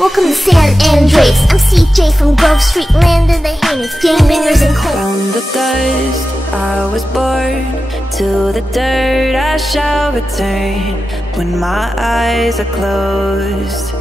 Welcome to San Andreas. I'm CJ from Grove Street, land of the heinous gangbangers and cold. From the dust I was born, to the dirt I shall return. When my eyes are closed,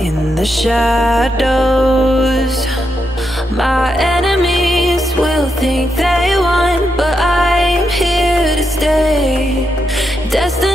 in the shadows, my enemies will think they won, but I'm here to stay. Destiny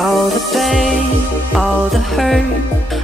All the pain, all the hurt,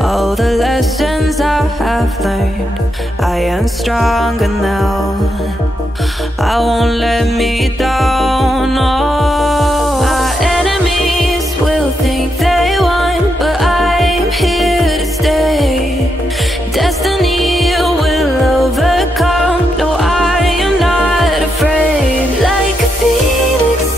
all the lessons I have learned. I am stronger now. I won't let me down.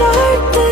start